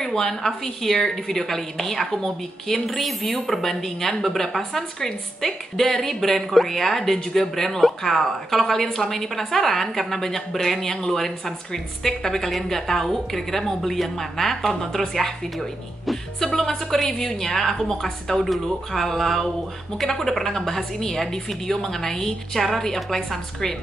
everyone, Afi here. Di video kali ini aku mau bikin review perbandingan beberapa sunscreen stick dari brand Korea dan juga brand lokal. Kalau kalian selama ini penasaran karena banyak brand yang ngeluarin sunscreen stick tapi kalian nggak tahu kira-kira mau beli yang mana, tonton terus ya video ini. Sebelum masuk ke reviewnya, aku mau kasih tahu dulu kalau mungkin aku udah pernah ngebahas ini ya di video mengenai cara reapply sunscreen.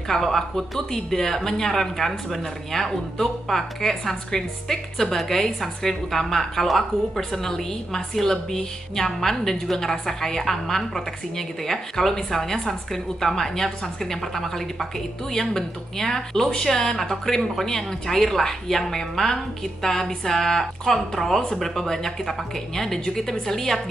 Kalau aku tuh tidak menyarankan sebenarnya untuk pakai sunscreen stick sebagai sunscreen utama. Kalau aku personally masih lebih nyaman dan juga ngerasa kayak aman proteksinya gitu ya. Kalau misalnya sunscreen utamanya atau sunscreen yang pertama kali dipakai itu yang bentuknya lotion atau krim pokoknya yang cair lah yang memang kita bisa kontrol seberapa banyak kita pakainya dan juga kita bisa lihat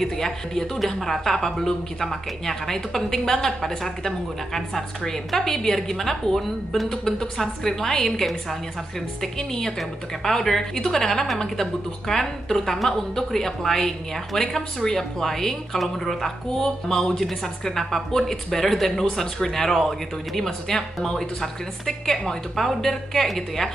gitu ya dia tuh udah merata apa belum kita pakainya karena itu penting banget pada saat kita menggunakan sunscreen. Tapi biar gimana pun bentuk-bentuk sunscreen lain kayak misalnya sunscreen stick ini atau yang bentuknya powder itu kadang-kadang memang kita butuhkan terutama untuk reapplying ya. When it comes to reapplying, kalau menurut aku mau jenis sunscreen apa pun, it's better than no sunscreen at all gitu. Jadi maksudnya mau itu sunscreen stick kayak, mau itu powder kayak gitu ya,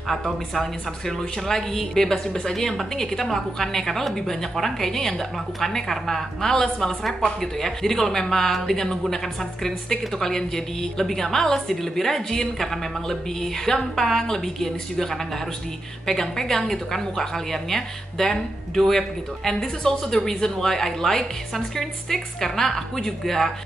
atau misalnya sunscreen lotion lagi, bebas-bebas aja. Yang penting ya kita melakukannya karena lebih banyak orang kayaknya yang nggak melakukannya karena males, males repot gitu ya. Jadi kalau memang dengan menggunakan sunscreen stick itu kalian jadi lebih nggak males, jadi lebih rajin karena memang lebih gampang, lebih higienis juga karena nggak harus dipegang-pegang gitu kan muka kaliannya, then do it gitu. And this is also the reason why I like sunscreen sticks karena aku juga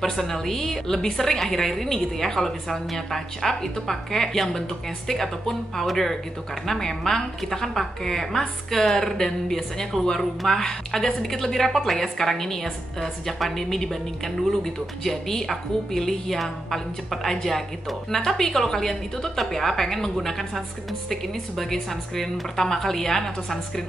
personally lebih sering akhir-akhir ini gitu ya kalau misalnya touch up itu pakai yang bentuknya stick ataupun powder gitu karena memang kita kan pakai masker dan biasanya keluar rumah agak sedikit lebih repot lah ya sekarang ini ya eh, sejak pandemi dibandingkan dulu gitu. Jadi aku pilih yang paling cepat aja gitu. Nah tapi kalau kalian itu tetap ya pengen menggunakan sunscreen stick ini sebagai sunscreen pertama kalian atau sunscreen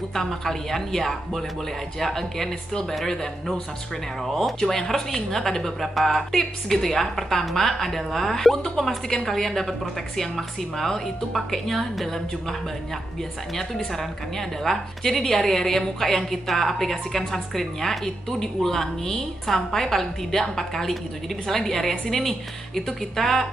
utama kalian ya boleh-boleh aja. Again it's still better than no sunscreen at all. Cuma yang harus diingat ada beberapa tips gitu ya. Pertama adalah untuk memastikan kalian dapat proteksi yang maksimal itu pakainya dalam jumlah banyak. Biasanya tuh disarankannya adalah jadi di area-area muka yang kita aplikasikan sunscreennya itu diulangi sampai paling tidak empat kali gitu. Jadi misalnya di area sini nih itu kita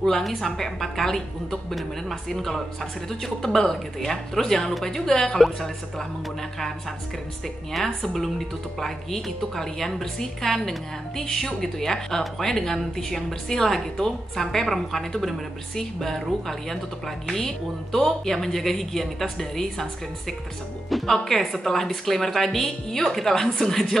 ulangi sampai empat kali untuk benar-benar mastiin kalau sunscreen itu cukup tebal gitu ya. Terus jangan lupa juga kalau misalnya setelah menggunakan sunscreen sticknya sebelum ditutup lagi itu kalian bersihkan dengan tisu gitu ya. Uh, pokoknya dengan tisu yang bersih lah gitu sampai permukaan itu benar-benar bersih baru kalian tutup lagi untuk ya menjaga higienitas dari sunscreen stick tersebut. Oke, setelah disclaimer tadi, yuk kita langsung aja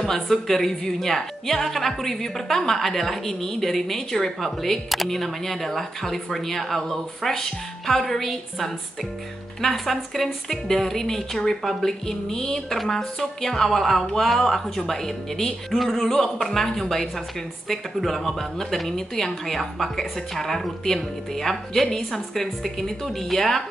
masuk ke reviewnya. Yang akan aku review pertama adalah ini dari Nature Republic. Ini namanya adalah California Aloe Fresh Powdery Sun Stick. Nah, sunscreen stick dari Nature Republic ini termasuk yang awal-awal aku cobain. Jadi dulu-dulu aku pernah nyobain sunscreen stick tapi udah lama banget dan ini tuh yang kayak aku pakai secara rutin gitu ya. Jadi sunscreen stick ini tuh dia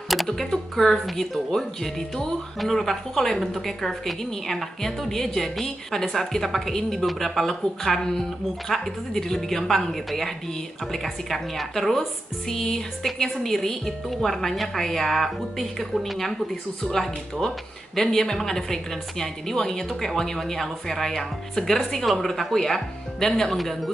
bentuknya tuh curve gitu. Jadi tuh menurut aku kalau yang bentuknya curve kayak gini enaknya tuh dia jadi pada saat kita pakaiin di beberapa lekukan muka itu tuh jadi lebih gampang gitu ya diaplikasikannya. Terus si sticknya sendiri itu warnanya kayak putih kekuningan, putih susu lah gitu. Dan dia memang ada fragrance-nya. Jadi wanginya tuh kayak wangi-wangi aloe vera yang seger sih kalau menurut aku ya. Dan nggak mengganggu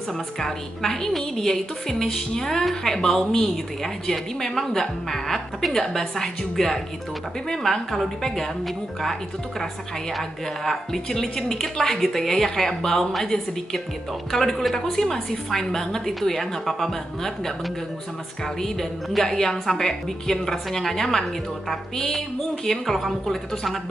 sama sekali. Nah ini dia itu finishnya kayak balmy gitu ya. Jadi memang nggak matte, tapi nggak basah juga gitu. Tapi memang kalau dipegang di muka itu tuh kerasa kayak agak licin-licin dikit lah gitu ya. Ya kayak balm aja sedikit gitu. Kalau di kulit aku sih masih fine banget itu ya. Nggak apa-apa banget, nggak mengganggu sama sekali. Dan nggak yang sampai bikin rasanya nggak nyaman gitu. Tapi mungkin kalau kamu kulit itu sangat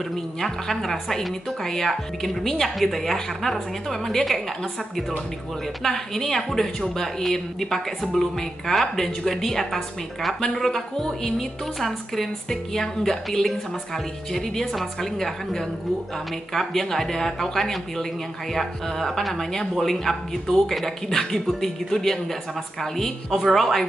berminyak akan ngerasa ini tuh kayak bikin berminyak gitu ya. Karena rasanya tuh memang dia kayak nggak ngeset gitu loh di kulit. Nah ini aku udah cobain dipakai sebelum makeup dan juga di atas makeup. Menurut aku ini tuh sunscreen stick yang nggak peeling sama sekali. Jadi dia sama sekali nggak akan ganggu uh, makeup. Dia nggak ada tahu kan yang peeling yang kayak uh, apa namanya bowling up gitu, kayak daki-daki putih gitu. Dia nggak sama sekali. Overall I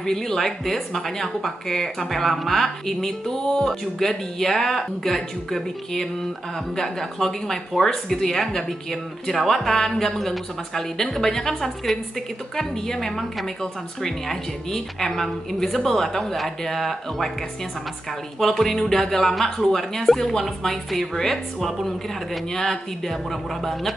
really like this. Makanya aku pakai sampai lama. Ini tuh juga dia nggak juga bikin um, nggak nggak clogging my pores gitu ya, nggak bikin jerawatan, nggak mengganggu sama sekali. Dan kebanyakan sunscreen stick itu kan dia memang chemical sunscreen ya, jadi emang invisible atau nggak ada uh, white castnya sama sekali. Walaupun ini udah agak lama keluarnya, still one of my favorites. Walaupun mungkin harganya tidak murah-murah banget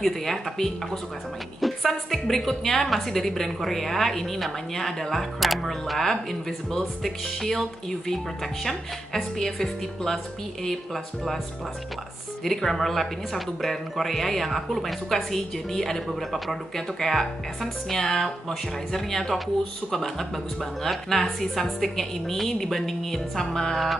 gitu ya, tapi aku suka sama ini. Sunstick berikutnya masih dari brand Korea. Ini namanya adalah Kramer Lab Invisible Stick Shield UV Protection SPF 50 plus PA plus plus plus plus. Jadi Kramer Lab ini satu brand Korea yang aku lumayan suka sih. Jadi ada beberapa produknya tuh kayak essence-nya, moisturizer-nya tuh aku suka banget, bagus banget. Nah, si sunstick-nya ini dibandingin sama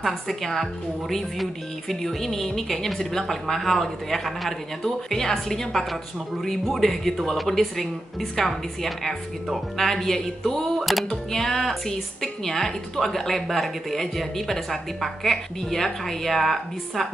sunstick yang aku review di video ini, ini kayaknya bisa dibilang paling mahal gitu ya karena harganya tuh kayaknya aslinya 450 ribu deh gitu walaupun dia sering diskon di CNF gitu. Nah, dia itu bentuknya si sticknya itu tuh agak lebar gitu ya. Jadi pada saat dipakai dia kayak bisa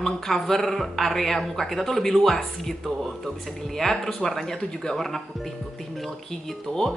mengcover area muka kita tuh lebih luas gitu. Tuh bisa dilihat. Terus warnanya tuh juga warna putih-putih milky gitu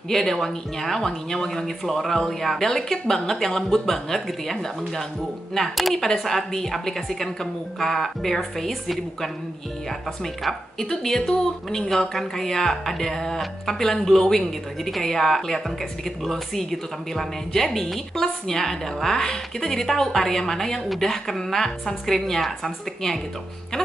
dia ada wanginya, wanginya wangi-wangi floral yang delicate banget, yang lembut banget gitu ya, nggak mengganggu. Nah, ini pada saat diaplikasikan ke muka bare face, jadi bukan di atas makeup, itu dia tuh meninggalkan kayak ada tampilan glowing gitu. Jadi kayak kelihatan kayak sedikit glossy gitu tampilannya. Jadi, plusnya adalah kita jadi tahu area mana yang udah kena sunscreennya, sunsticknya gitu. Karena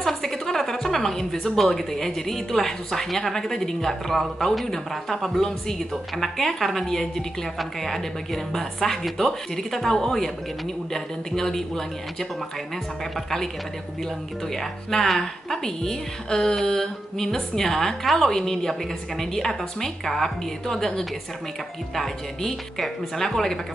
sunstick itu kan rata-rata memang invisible gitu ya. Jadi itulah susahnya karena kita jadi nggak terlalu tahu nih udah merata apa belum sih gitu enaknya karena dia jadi kelihatan kayak ada bagian yang basah gitu jadi kita tahu oh ya bagian ini udah dan tinggal diulangi aja pemakaiannya sampai empat kali kayak tadi aku bilang gitu ya. Nah tapi uh, minusnya kalau ini diaplikasikannya di atas makeup dia itu agak ngegeser makeup kita. Jadi kayak misalnya aku lagi pakai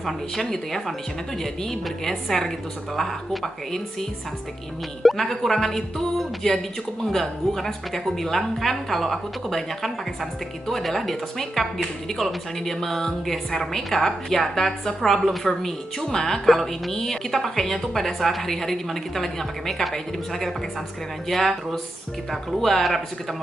foundation gitu ya foundationnya tuh jadi bergeser gitu setelah aku pakein si sunstick ini. Nah kekurangan itu jadi cukup mengganggu karena seperti aku bilang kan kalau aku tuh kebanyakan pakai sunstick itu adalah di atas makeup gitu. Jadi kalau misalnya dia menggeser makeup, ya that's a problem for me. Cuma kalau ini kita pakainya tuh pada saat hari-hari di mana kita lagi nggak pakai makeup ya. Jadi misalnya kita pakai sunscreen aja, terus kita keluar, habis itu kita mau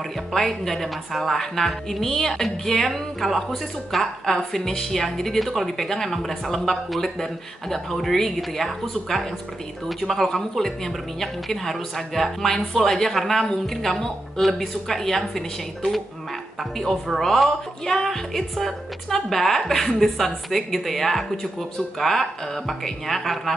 reapply, nggak ada masalah. Nah ini again kalau aku sih suka uh, finish yang jadi dia tuh kalau dipegang emang berasa lembab kulit dan agak powdery gitu ya. Aku suka yang seperti itu. Cuma kalau kamu kulitnya berminyak mungkin harus agak mindful aja karena mungkin kamu lebih suka yang finishnya itu matte. Tapi overall, ya yeah, it's a it's not bad. This sunstick gitu ya aku cukup suka uh, pakainya. Karena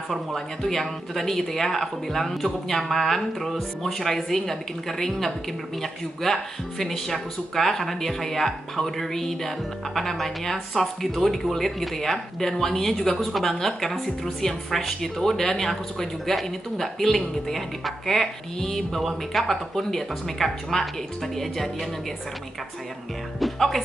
formulanya tuh yang itu tadi gitu ya aku bilang cukup nyaman terus moisturizing nggak bikin kering nggak bikin berminyak juga. Finishnya aku suka karena dia kayak powdery dan apa namanya soft gitu di kulit gitu ya. Dan wanginya juga aku suka banget karena citrusy yang fresh gitu. Dan yang aku suka juga ini tuh nggak peeling gitu ya dipakai di bawah makeup ataupun di atas makeup. Cuma ya itu tadi aja dia ngegeser makeup căn nhà oke okay,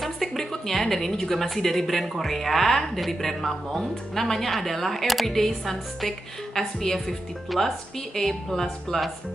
sunstick berikutnya dan ini juga masih dari brand Korea, dari brand Mamong. Namanya adalah Everyday Sunstick SPF 50 Plus PA+++++.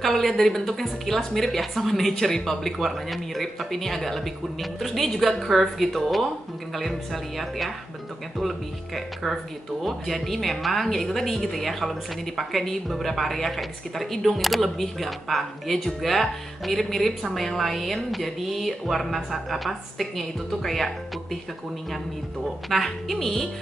Kalau lihat dari bentuknya sekilas mirip ya sama Nature Republic, warnanya mirip, tapi ini agak lebih kuning. Terus dia juga curve gitu, mungkin kalian bisa lihat ya, bentuknya tuh lebih kayak curve gitu. Jadi memang ya itu tadi gitu ya, kalau misalnya dipakai di beberapa area kayak di sekitar hidung itu lebih gampang. Dia juga mirip-mirip sama yang lain, jadi warna apa sticknya itu tuh kayak putih kekuningan gitu. Nah, ini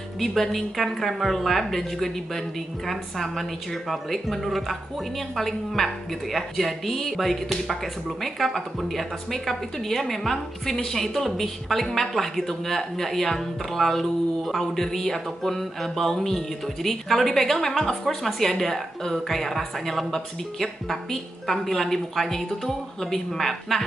dibandingkan Kramer Lab dan juga dibandingkan sama Nature Republic, menurut aku ini yang paling matte gitu ya. Jadi, baik itu dipakai sebelum makeup ataupun di atas makeup itu dia memang finishnya itu lebih paling matte lah gitu, nggak nggak yang terlalu powdery ataupun uh, balmy gitu. Jadi, kalau dipegang memang of course masih ada uh, kayak rasanya lembab sedikit, tapi tampilan di mukanya itu tuh lebih matte. Nah,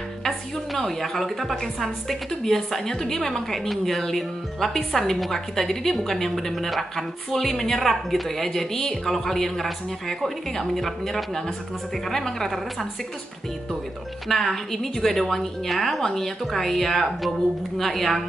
as you know ya, kalau kita pakai sunstick itu biasanya tuh dia memang kayak ninggalin lapisan di muka kita. Jadi dia bukan yang bener-bener akan fully menyerap gitu ya. Jadi kalau kalian ngerasanya kayak kok ini kayak nggak menyerap menyerap nggak ngeset ngeset ya? Karena emang rata-rata sunstick tuh seperti itu gitu. Nah ini juga ada wanginya. Wanginya tuh kayak buah-buah bunga yang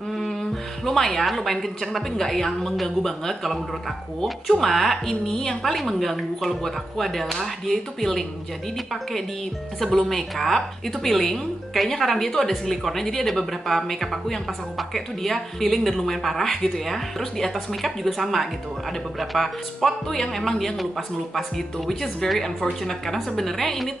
Hmm, lumayan, lumayan kenceng tapi nggak yang mengganggu banget kalau menurut aku. Cuma ini yang paling mengganggu kalau buat aku adalah dia itu peeling. Jadi dipakai di sebelum makeup itu peeling. Kayaknya karena dia tuh ada silikonnya, jadi ada beberapa makeup aku yang pas aku pakai tuh dia peeling dan lumayan parah gitu ya. Terus di atas makeup juga sama gitu. Ada beberapa spot tuh yang emang dia ngelupas-ngelupas gitu, which is very unfortunate karena sebenarnya ini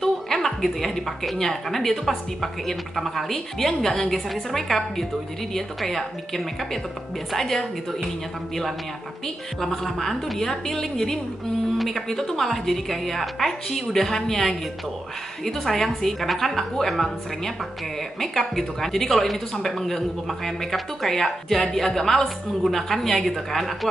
tuh enak gitu ya dipakainya. Karena dia tuh pas dipakein pertama kali dia nggak ngegeser-geser makeup gitu. Jadi dia tuh kayak kayak bikin makeup ya tetap biasa aja gitu ininya tampilannya. Tapi lama kelamaan tuh dia peeling jadi mm, makeup itu tuh malah jadi kayak patchy udahannya gitu. Itu sayang sih karena kan aku emang seringnya pakai makeup gitu kan. Jadi kalau ini tuh sampai mengganggu pemakaian makeup tuh kayak jadi agak males menggunakannya gitu kan. Aku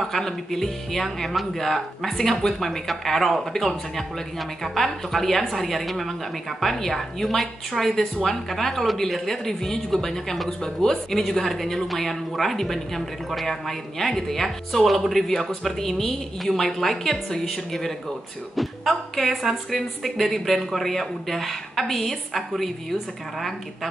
akan lebih pilih yang emang nggak messing up with my makeup at all. Tapi kalau misalnya aku lagi nggak makeupan atau kalian sehari-harinya memang nggak makeupan ya you might try this one. Karena kalau dilihat-lihat reviewnya juga banyak yang bagus-bagus. Ini juga harganya lumayan murah dibandingkan brand Korea yang lainnya gitu ya. So walaupun review aku seperti ini you might like it so you should give it a go too. Oke okay, sunscreen stick dari brand Korea udah habis. Aku review sekarang kita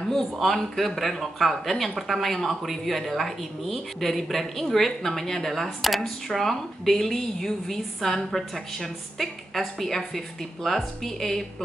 move on ke brand lokal. Dan yang pertama yang mau aku review adalah ini dari brand Ingrid namanya adalah Stand Strong Daily UV Sun Protection Stick SPF 50 PA+++++.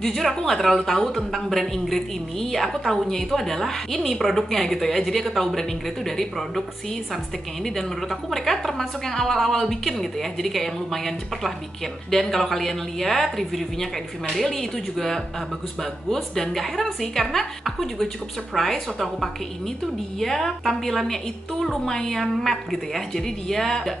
Jujur aku nggak terlalu tahu tentang brand Ingrid ini, ya aku tahunya itu adalah ini produknya gitu ya. Jadi aku tahu brand Ingrid itu dari produk si sunsticknya ini dan menurut aku mereka termasuk yang awal-awal bikin gitu ya. Jadi kayak yang lumayan cepet lah bikin. Dan kalau kalian lihat review-reviewnya kayak di Female Daily itu juga uh, bagus-bagus dan gak heran sih karena aku juga cukup surprise waktu aku pakai ini tuh dia tampilannya itu lumayan matte gitu ya. Jadi dia gak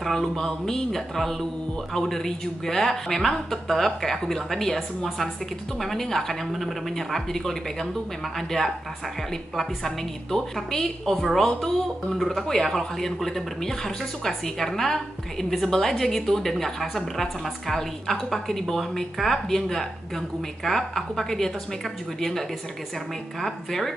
terlalu balmy, gak terlalu powdery juga. Memang tetap kayak aku bilang tadi ya semua sunstick itu tuh memang dia nggak akan yang bener-bener menyerap. Jadi kalau dipegang tuh memang ada rasa kayak lip lapisannya gitu. Tapi overall tuh menurut aku ya kalau kalian kulitnya berminyak harusnya suka sih. Karena kayak invisible aja gitu dan nggak kerasa berat sama sekali. Aku pakai di bawah makeup dia nggak ganggu makeup. Aku pakai di atas makeup juga dia nggak geser-geser makeup. Very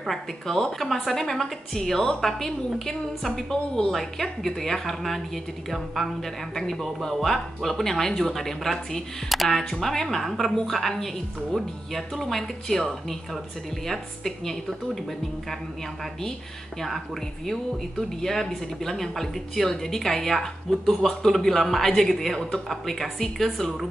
practical. Kemasannya memang kecil tapi mungkin some people will like it gitu ya karena dia jadi gampang dan enteng dibawa-bawa walaupun yang lain juga nggak ada yang berat sih. Nah cuma memang permukaannya itu dia tuh lumayan kecil. Nih kalau bisa dilihat sticknya itu tuh dibandingkan yang tadi yang aku review itu dia bisa dibilang yang paling kecil. Jadi kayak butuh waktu lebih lama aja gitu ya untuk aplikasi ke seluruh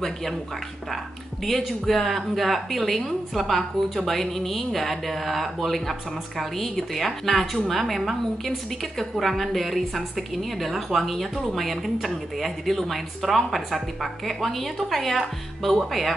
bagian muka kita. Dia juga nggak peeling selama aku cobain ini nggak ada bowling up sama sekali gitu ya. Nah cuma memang mungkin sedikit kekurangan dari sunstick ini adalah wanginya tuh lumayan kenceng gitu ya. Jadi lumayan strong pada saat dipakai wanginya tuh kayak bau apa ya?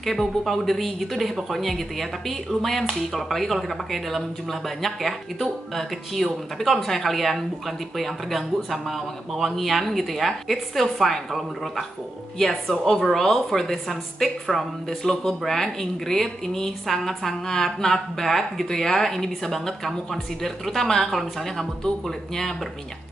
Kayak bau-bau powdery gitu deh pokoknya gitu ya. Tapi lumayan sih kalau apalagi kalau kita pakai dalam jumlah banyak ya itu uh, kecium. Tapi kalau misalnya kalian bukan tipe yang terganggu sama wangian gitu ya it's still fine kalau menurut aku. Yes so overall for this sunstick from this local brand Ingrid ini sangat-sangat not bad gitu ya. Ini bisa banget kamu consider terutama kalau misalnya kamu tuh kulitnya berminyak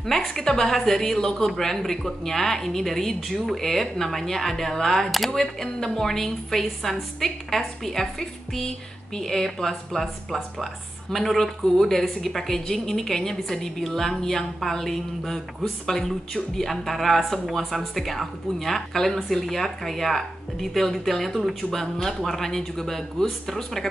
Next kita bahas dari local brand berikutnya. Ini dari Do It. Namanya adalah Do It in the Morning Face Sun Stick SPF 50 PA++++. Menurutku dari segi packaging ini kayaknya bisa dibilang yang paling bagus, paling lucu di antara semua sunstick yang aku punya. Kalian masih lihat kayak detail-detailnya tuh lucu banget, warnanya juga bagus. Terus mereka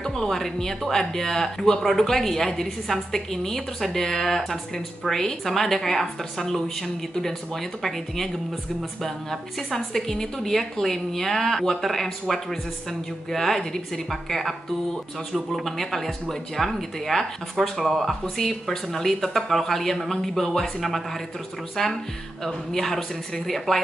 tuh ngeluarinnya tuh ada dua produk lagi ya. Jadi si sunstick ini terus ada sunscreen spray sama ada kayak after sun lotion gitu dan semuanya tuh packagingnya gemes-gemes banget. Si sunstick ini tuh dia klaimnya water and sweat resistant juga, jadi bisa dipakai up to 120 menit alias 2 jam gitu ya. Of course kalau aku sih personally tetap kalau kalian memang di bawah sinar matahari terus-terusan um, ya harus sering-sering reapply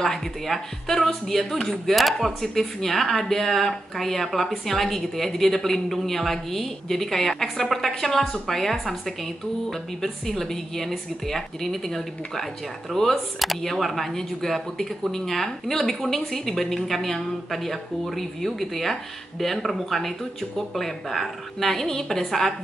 lah gitu ya. Terus dia tuh juga positifnya ada kayak pelapisnya lagi gitu ya. Jadi ada pelindungnya lagi. Jadi kayak extra protection lah supaya sunsticknya itu lebih bersih, lebih higienis gitu ya. Jadi ini tinggal dibuka aja. Terus dia warnanya juga putih kekuningan. Ini lebih kuning sih dibandingkan yang tadi aku review gitu ya. Dan permukaannya itu cukup lebar. Nah ini pada saat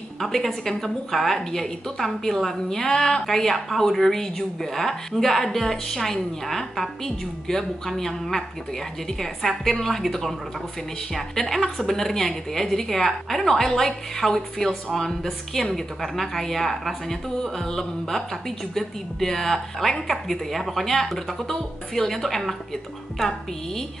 diaplikasikan ke muka, dia itu tampilannya kayak powdery juga, nggak ada shine-nya, tapi juga bukan yang matte gitu ya. Jadi kayak satin lah gitu kalau menurut aku finishnya. Dan enak sebenarnya gitu ya. Jadi kayak I don't know, I like how it feels on the skin gitu karena kayak rasanya tuh uh, lembab tapi juga tidak lengket gitu ya. Pokoknya menurut aku tuh feel-nya tuh enak gitu. Tapi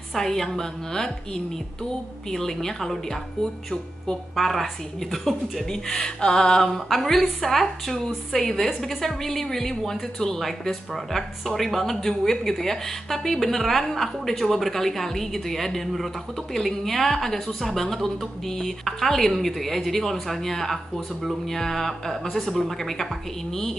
sayang banget ini tuh peelingnya kalau di aku cukup parah sih gitu. Jadi um, I'm really sad to say this because I really really wanted to like this product. Sorry banget do it gitu ya. Tapi beneran aku udah coba berkali-kali gitu ya dan menurut aku tuh peelingnya agak susah banget untuk diakalin gitu ya. Jadi kalau misalnya aku sebelumnya uh, maksudnya sebelum pakai makeup pakai ini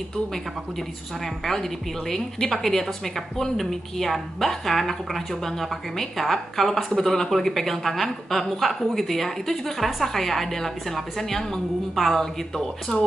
itu makeup aku jadi susah nempel jadi peeling. Dipakai di atas makeup pun demikian. Bahkan aku pernah coba nggak pakai makeup kalau pas kebetulan aku lagi pegang tangan uh, mukaku gitu ya. Itu juga kerasa kayak ada lapisan-lapisan yang menggumpal gitu. So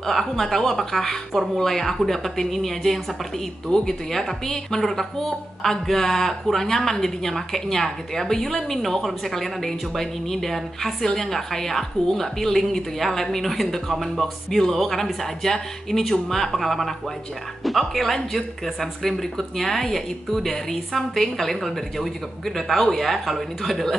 uh, aku nggak tahu apakah formula yang aku dapetin ini aja yang seperti itu gitu ya. Tapi menurut aku agak kurang nyaman jadinya makainya gitu ya. But you let me know kalau misalnya kalian ada yang cobain ini dan hasilnya nggak kayak aku, nggak feeling gitu ya. Let me know in the comment box below karena bisa aja ini cuma pengalaman aku aja. Oke lanjut ke sunscreen berikutnya yaitu dari Something. Kalian kalau dari jauh juga mungkin udah tahu ya kalau ini tuh adalah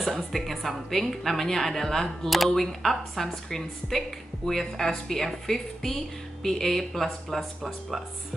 sunsticknya Something. Namanya adalah Glowing Up Sunscreen Stick with SPF 50 PA+++++.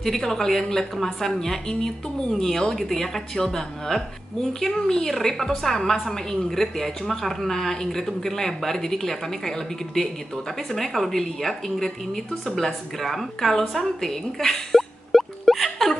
Jadi kalau kalian lihat kemasannya, ini tuh mungil gitu ya, kecil banget. Mungkin mirip atau sama sama Ingrid ya, cuma karena Ingrid tuh mungkin lebar, jadi kelihatannya kayak lebih gede gitu. Tapi sebenarnya kalau dilihat, Ingrid ini tuh 11 gram. Kalau something,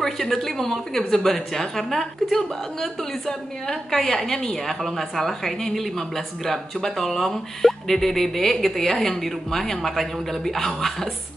Unfortunately Mama Ovi nggak bisa baca karena kecil banget tulisannya. Kayaknya nih ya, kalau nggak salah kayaknya ini 15 gram. Coba tolong dede-dede gitu ya yang di rumah yang matanya udah lebih awas.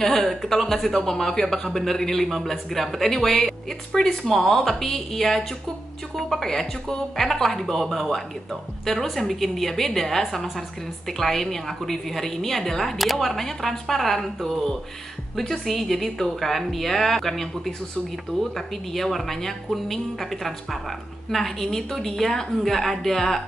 tolong kasih tahu Mama Afi apakah bener ini 15 gram. But anyway, it's pretty small tapi ya cukup cukup apa ya cukup enak lah dibawa-bawa gitu. Terus yang bikin dia beda sama sunscreen stick lain yang aku review hari ini adalah dia warnanya transparan tuh. Lucu sih, jadi tuh kan dia bukan yang putih susu gitu, tapi dia warnanya kuning tapi transparan. Nah ini tuh dia nggak ada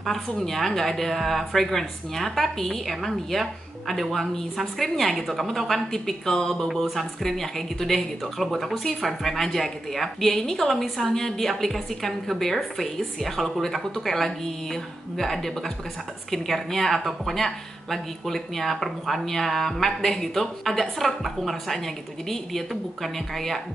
parfumnya, nggak ada fragrance-nya, tapi emang dia ada wangi sunscreennya gitu. Kamu tahu kan tipikal bau-bau sunscreen ya kayak gitu deh gitu. Kalau buat aku sih fine-fine aja gitu ya. Dia ini kalau misalnya diaplikasikan ke bare face ya, kalau kulit aku tuh kayak lagi nggak ada bekas-bekas skincare-nya atau pokoknya lagi kulitnya permukaannya matte deh gitu, agak seret aku ngerasanya gitu. Jadi dia tuh bukan yang kayak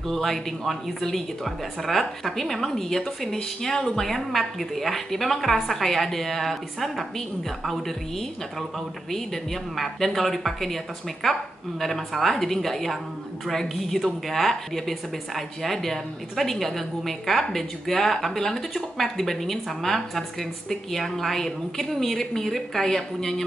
gliding on easily gitu, agak seret. Tapi memang dia tuh finishnya lumayan matte gitu ya. Dia memang kerasa kayak ada lapisan tapi nggak powdery, nggak terlalu powdery dan dia matte dan kalau dipakai di atas makeup nggak ada masalah jadi nggak yang draggy gitu nggak. Dia biasa-biasa aja dan itu tadi nggak ganggu makeup dan juga tampilannya itu cukup matte dibandingin sama sunscreen stick yang lain. Mungkin mirip-mirip kayak punyanya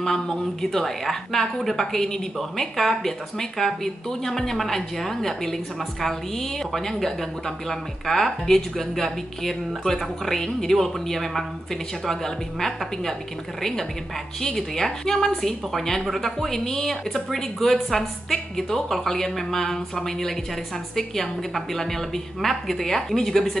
Mamong gitu lah ya. Nah aku udah pakai ini di bawah makeup di atas makeup itu nyaman-nyaman aja nggak peeling sama sekali. Pokoknya nggak ganggu tampilan makeup. Dia juga nggak bikin kulit aku kering jadi walaupun dia memang finishnya tuh agak lebih matte tapi nggak bikin kering nggak bikin patchy gitu ya. Nyaman sih pokoknya. Menurut aku ini it's a pretty good sunstick gitu. Kalau kalian memang selama ini lagi cari sunstick yang mungkin tampilannya lebih matte gitu ya, ini juga bisa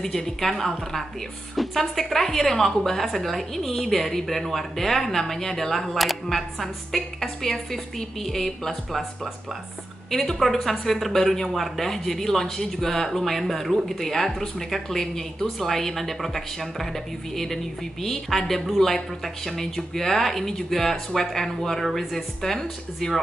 dijadikan alternatif. Sunstick terakhir yang mau aku bahas adalah ini dari brand Wardah, namanya adalah Light Matte Sunstick SPF 50 PA++++. Ini tuh produk sunscreen terbarunya Wardah, jadi launchnya juga lumayan baru gitu ya. Terus mereka klaimnya itu selain ada protection terhadap UVA dan UVB, ada blue light protectionnya juga. Ini juga sweat and water resistant, zero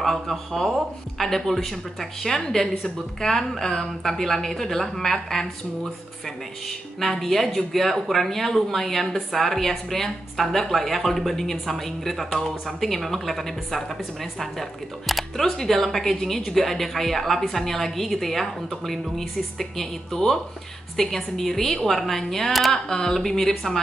alcohol, ada pollution protection, dan disebutkan um, tampilannya itu adalah matte and smooth finish. Nah dia juga ukurannya lumayan besar ya, sebenarnya standar lah ya kalau dibandingin sama Ingrid atau something yang memang kelihatannya besar, tapi sebenarnya standar gitu. Terus di dalam packagingnya juga ada ada kayak lapisannya lagi gitu ya untuk melindungi si sticknya itu. Sticknya sendiri warnanya uh, lebih mirip sama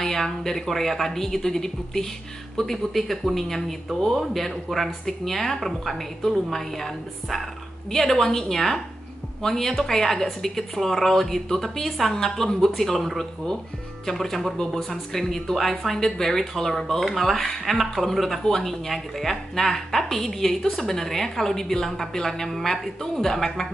yang dari Korea tadi gitu jadi putih putih putih kekuningan gitu dan ukuran sticknya permukaannya itu lumayan besar. Dia ada wanginya wanginya tuh kayak agak sedikit floral gitu tapi sangat lembut sih kalau menurutku. Campur-campur bobo sunscreen gitu I find it very tolerable. Malah enak kalau menurut aku wanginya gitu ya. Nah tapi dia itu sebenarnya kalau dibilang tampilannya matte itu nggak matte-matte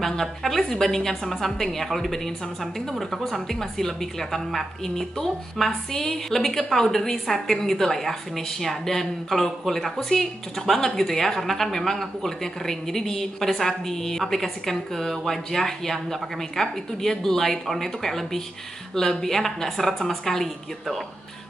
banget. At least dibandingkan sama something ya. Kalau dibandingin sama something tuh menurut aku something masih lebih kelihatan matte. Ini tuh masih lebih ke powdery satin gitu lah ya finishnya. Dan kalau kulit aku sih cocok banget gitu ya karena kan memang aku kulitnya kering. Jadi di pada saat diaplikasikan ke wajah yang nggak pakai makeup itu dia glide onnya tuh kayak lebih lebih enak nggak seret sama sekali gitu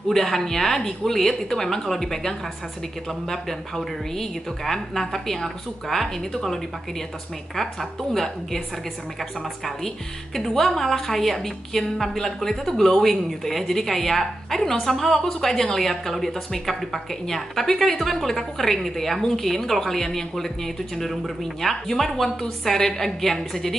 udahannya di kulit itu memang kalau dipegang kerasa sedikit lembab dan powdery gitu kan. Nah tapi yang aku suka ini tuh kalau dipakai di atas makeup satu nggak geser-geser makeup sama sekali. Kedua malah kayak bikin tampilan kulitnya tuh glowing gitu ya. Jadi kayak I don't know somehow aku suka aja ngelihat kalau di atas makeup dipakainya. Tapi kan itu kan kulit aku kering gitu ya. Mungkin kalau kalian yang kulitnya itu cenderung berminyak you might want to set it again. Bisa jadi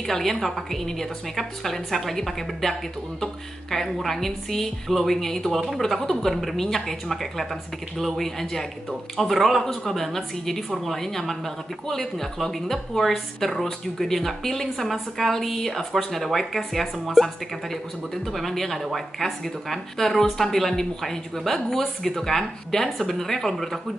kalian kalau pakai ini di atas makeup terus kalian set lagi pakai bedak gitu untuk kayak ngurangin si glowingnya itu. Walaupun menurut aku tuh tuh bukan berminyak ya, cuma kayak kelihatan sedikit glowing aja gitu. Overall aku suka banget sih, jadi formulanya nyaman banget di kulit, nggak clogging the pores, terus juga dia nggak peeling sama sekali. Of course nggak ada white cast ya, semua sunstick yang tadi aku sebutin tuh memang dia nggak ada white cast gitu kan. Terus tampilan di mukanya juga bagus gitu kan. Dan sebenarnya kalau menurut aku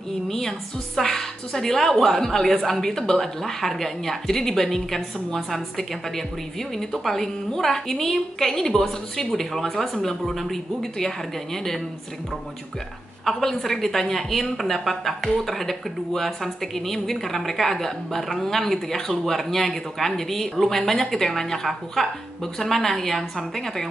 ini yang susah susah dilawan alias unbeatable adalah harganya. Jadi dibandingkan semua sunstick yang tadi aku review, ini tuh paling murah. Ini kayaknya di bawah 100 ribu deh, kalau nggak salah 96 ribu gitu ya harganya dan sering promo juga aku paling sering ditanyain pendapat aku terhadap kedua sunstick ini mungkin karena mereka agak barengan gitu ya keluarnya gitu kan. Jadi lumayan banyak gitu yang nanya ke aku kak bagusan mana? Yang something atau yang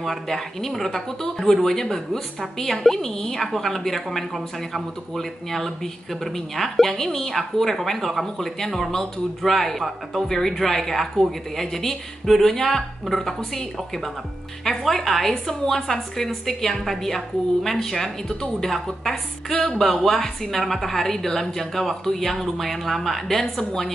Wardah? Ini menurut aku tuh dua-duanya bagus tapi yang ini aku akan lebih rekomend kalau misalnya kamu tuh kulitnya lebih ke berminyak. Yang ini aku rekomend kalau kamu kulitnya normal to dry atau very dry kayak aku gitu ya. Jadi dua-duanya menurut aku sih oke okay banget FYI semua sunscreen stick yang tadi aku mention itu tuh udah aku tes ke bawah sinar matahari dalam jangka waktu yang lumayan lama. Dan semuanya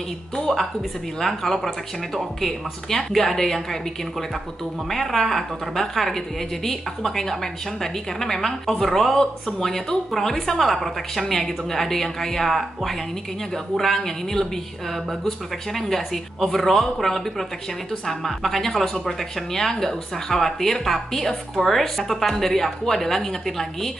itu aku bisa bilang kalau protection itu oke. Okay. maksudnya nggak ada yang kayak bikin kulit aku tuh memerah atau terbakar gitu ya. Jadi aku makanya nggak mention tadi karena memang overall semuanya tuh kurang lebih sama lah protectionnya gitu. Nggak ada yang kayak wah yang ini kayaknya agak kurang yang ini lebih uh, bagus protectionnya. Nggak sih. Overall kurang lebih protection itu sama. Makanya kalau soal protectionnya nggak usah khawatir. Tapi of course catatan dari aku adalah ngingetin lagi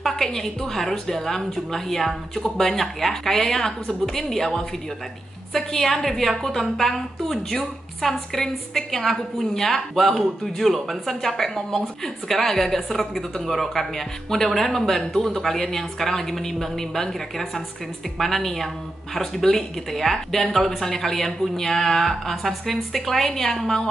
pakainya itu harus harus dalam jumlah yang cukup banyak ya. Kayak yang aku sebutin di awal video tadi. Sekian review aku tentang 7 sunscreen stick yang aku punya. Wow, 7 loh. Pantesan capek ngomong. Sekarang agak-agak seret gitu tenggorokannya. Mudah-mudahan membantu untuk kalian yang sekarang lagi menimbang-nimbang kira-kira sunscreen stick mana nih yang harus dibeli gitu ya. Dan kalau misalnya kalian punya uh, sunscreen stick lain yang mau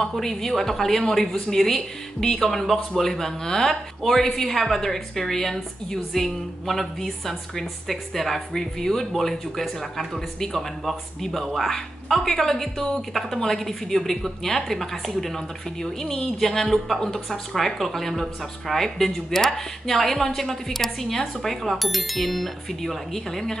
aku review atau kalian mau review sendiri di comment box boleh banget. Or if you have other experience using one of these sunscreen sticks that I've reviewed, boleh juga silahkan tulis di comment box di bawah. Oke kalau gitu kita ketemu lagi di video berikutnya. Terima kasih udah nonton video ini. Jangan lupa untuk subscribe kalau kalian belum subscribe dan juga nyalain lonceng notifikasinya supaya kalau aku bikin video lagi kalian gak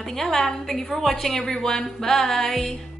ketinggalan. Thank you for watching everyone. Bye.